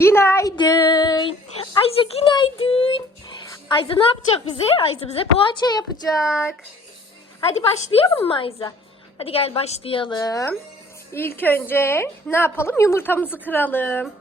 Günaydın. Ayza günaydın. Ayza ne yapacak bize? Ayza bize poğaça yapacak. Hadi başlayalım mı Ayza? Hadi gel başlayalım. İlk önce ne yapalım? Yumurtamızı kıralım.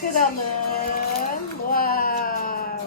Kıralım. Wow.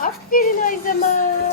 Aferin Ayza'ma.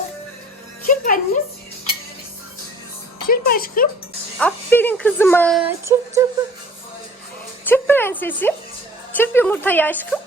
Çırp annem. Çırp aşkım. Aferin kızıma. Çırp çırp. Çırp prensesim. Çırp yumurtayı aşkım.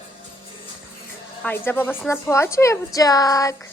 Ayza babasına poğaça yapacak.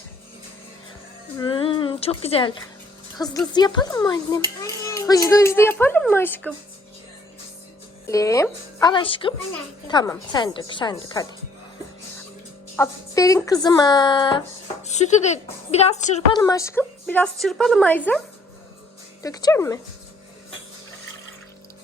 Hmm, çok güzel. Hızlı hızlı yapalım mı annem? Hızlı hızlı yapalım mı aşkım? Lim. Al aşkım. Tamam sen dök sen dök hadi. Aferin kızıma. Sütü de biraz çırpalım aşkım. Biraz çırpalım Ayza. Dökecek mi?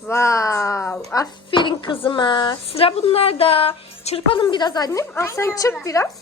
Wow, aferin kızıma. Sıra bunlarda. Çırpalım biraz annem. Al sen çırp biraz.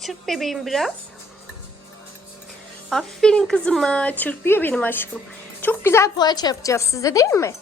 Çırp bebeğim biraz. Aferin kızıma. Çırpıyor benim aşkım. Çok güzel poğaça yapacağız size değil mi?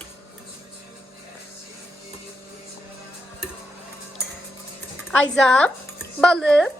Ayza, balım.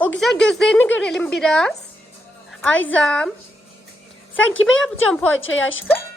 O güzel gözlerini görelim biraz. Ayza. Sen kime yapacaksın poğaçayı aşkım?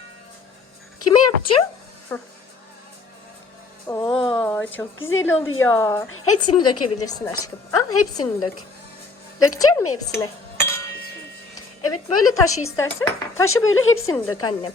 Kime yapacağım? Oo, çok güzel oluyor. Hepsini dökebilirsin aşkım. Al hepsini dök. Dökecek mi hepsini? Evet böyle taşı istersen. Taşı böyle hepsini dök annem.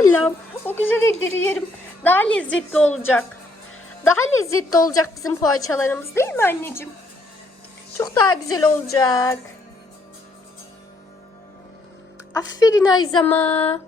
Allah'ım o güzel elleri yerim. Daha lezzetli olacak. Daha lezzetli olacak bizim poğaçalarımız değil mi anneciğim? Çok daha güzel olacak. Aferin Ayzama.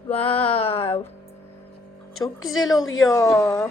Wow. Çok güzel oluyor.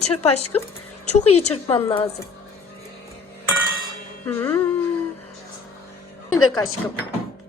Çırp aşkım. Çok iyi çırpman lazım. Hmm. Dök aşkım.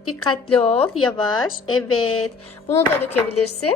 Dikkatli ol. Yavaş. Evet. Bunu da dökebilirsin.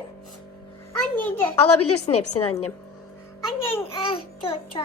Anne de. Alabilirsin hepsini annem. Anne eh, tut.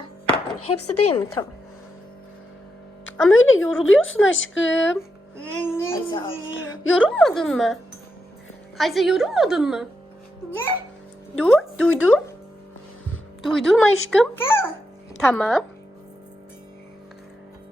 Hepsi değil mi? Tamam. Ama öyle yoruluyorsun aşkım. Yorulmadın mı? Ayza yorulmadın mı? Ne? Dur, duydum. Duydum aşkım. Tamam.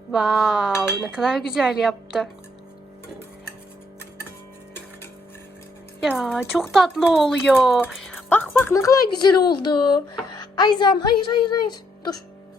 Wow, ne kadar güzel yaptı. Ya çok tatlı oluyor. Bak bak ne kadar güzel oldu. Ayzam hayır hayır hayır.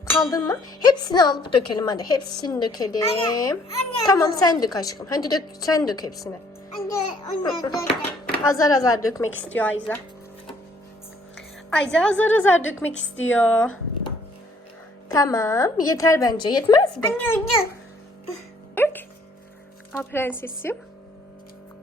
Kaldırma. Hepsini alıp dökelim hadi. Hepsini dökelim. Tamam sen dök aşkım. Hadi dök sen dök hepsini. Anne, anne. Azar azar dökmek istiyor Ayza. Ayza azar azar dökmek istiyor. Tamam. Yeter bence. Yetmez mi? Anne dur. Dök. Al prensesim.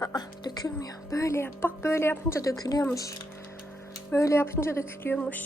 Aa, dökülmüyor. Böyle yap. Bak böyle yapınca dökülüyormuş. Böyle yapınca dökülüyormuş.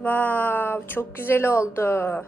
Vav çok güzel oldu.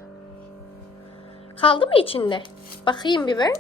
Kaldı mı içinde? Bakayım bir ben.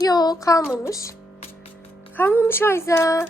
Yok kalmamış. Kalmamış Ayza.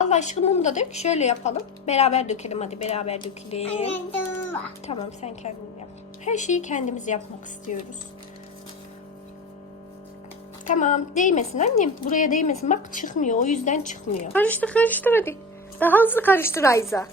Allah aşkına bunu da dök. Şöyle yapalım. Beraber dökelim hadi beraber dökelim. Dur. Tamam sen kendin yap. Her şeyi kendimiz yapmak istiyoruz. Tamam değmesin annem. Buraya değmesin. Bak çıkmıyor. O yüzden çıkmıyor. Karıştır karıştır hadi. Daha hızlı karıştır Ayza.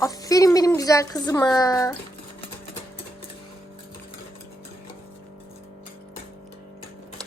Aferin benim güzel kızıma.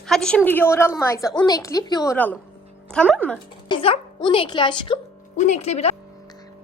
Hadi şimdi yoğuralım Ayza. Un ekleyip yoğuralım. Tamam mı? Ayza un ekle aşkım. Un ekle biraz.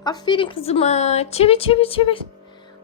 Aferin kızıma. Çevir çevir çevir.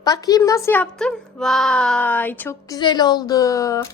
Bakayım nasıl yaptın? Vay çok güzel oldu.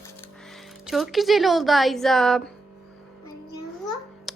Çok güzel oldu Ayza.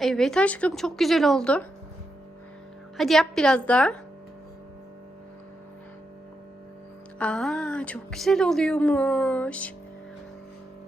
Evet aşkım çok güzel oldu. Hadi yap biraz daha. Aa çok güzel oluyormuş.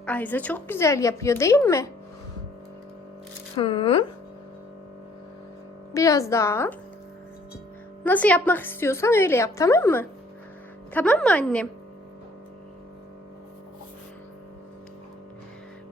Ayza çok güzel yapıyor değil mi? Hı. Biraz daha. Nasıl yapmak istiyorsan öyle yap tamam mı? Tamam mı annem?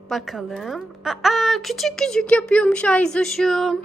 Bakalım. Aa küçük küçük yapıyormuş Ayzoş'um.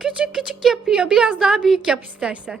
Küçük küçük yapıyor. Biraz daha büyük yap istersen.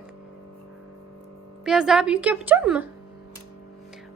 Biraz daha büyük yapacak mı?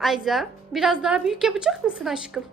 Ayza, biraz daha büyük yapacak mısın aşkım?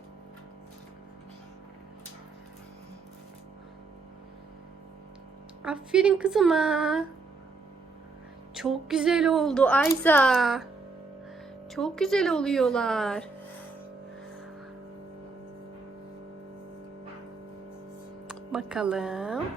Aferin kızıma. Çok güzel oldu Ayza. Çok güzel oluyorlar. Bakalım.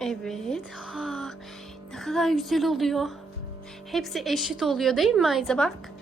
Evet. Ha, ne kadar güzel oluyor. Hepsi eşit oluyor değil mi Ayza bak?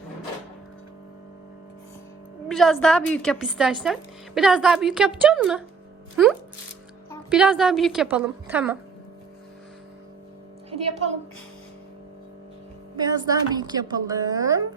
Biraz daha büyük yap istersen. Biraz daha büyük yapacak mı? Hı? Biraz daha büyük yapalım. Tamam. Hadi yapalım. Biraz daha büyük yapalım.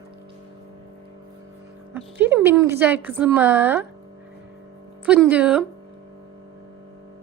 Aferin benim güzel kızıma. Fındığım.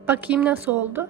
Bakayım nasıl oldu.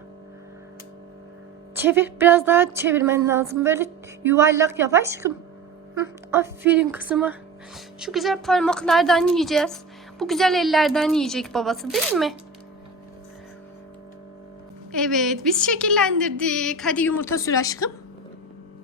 Çevir. Biraz daha çevirmen lazım. Böyle yuvarlak yap aşkım. Hı, aferin kızıma. Şu güzel parmaklardan yiyeceğiz. Bu güzel ellerden yiyecek babası değil mi? Evet biz şekillendirdik. Hadi yumurta sür aşkım.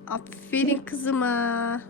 Aferin kızıma.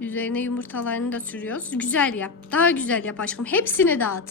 Üzerine yumurtalarını da sürüyoruz. Güzel yap. Daha güzel yap aşkım. Hepsini dağıt.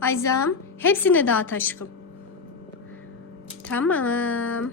Ayzam hepsini dağıt aşkım. Tamam.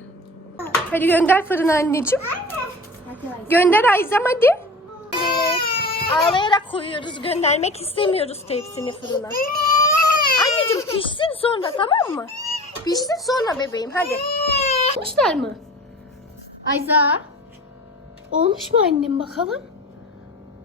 Hadi gönder fırına anneciğim. Gönder Ayzam hadi. Ağlayarak koyuyoruz. Göndermek istemiyoruz tepsini fırına. Anneciğim pişsin sonra tamam mı? Pişsin sonra bebeğim hadi. Olmuşlar mı? Ayza. Olmuş mu annem bakalım?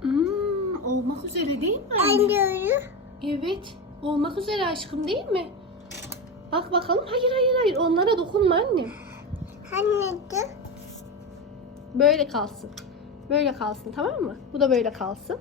Hmm, olmak üzere değil mi anne? Evet. Olmak üzere aşkım değil mi? Bak bakalım. Hayır hayır hayır. Onlara dokunma annem. Anladım. Böyle kalsın. Böyle kalsın tamam mı? Bu da böyle kalsın.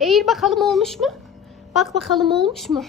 Eğil bakalım olmuş mu? Bak bakalım olmuş mu?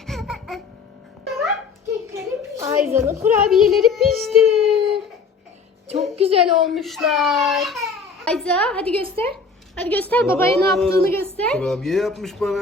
Ayza'nın kurabiyeleri pişti. Çok güzel olmuşlar. Ayza hadi göster. Hadi göster babaya ne Oo, yaptığını göster. Kurabiye yapmış bana.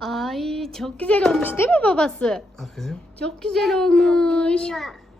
Ay çok güzel olmuş değil mi babası? Al kızım. Çok güzel olmuş.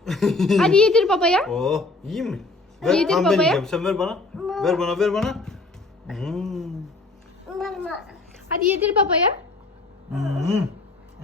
Hadi yedir babaya. Oh, iyi mi? Ver, Yedir tam ben babaya. yiyeceğim. Sen ver bana. Ver bana, ver bana. Hmm. Hadi yedir babaya. Hmm.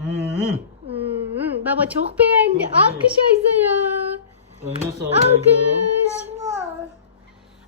Hmm. Hmm, baba çok beğendi. Alkış Ayza'ya. Eline sağlık. Alkış. Ayda. Mama.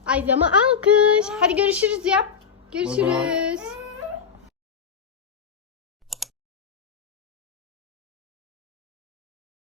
Ayza'ma alkış. Hadi görüşürüz yap. Görüşürüz.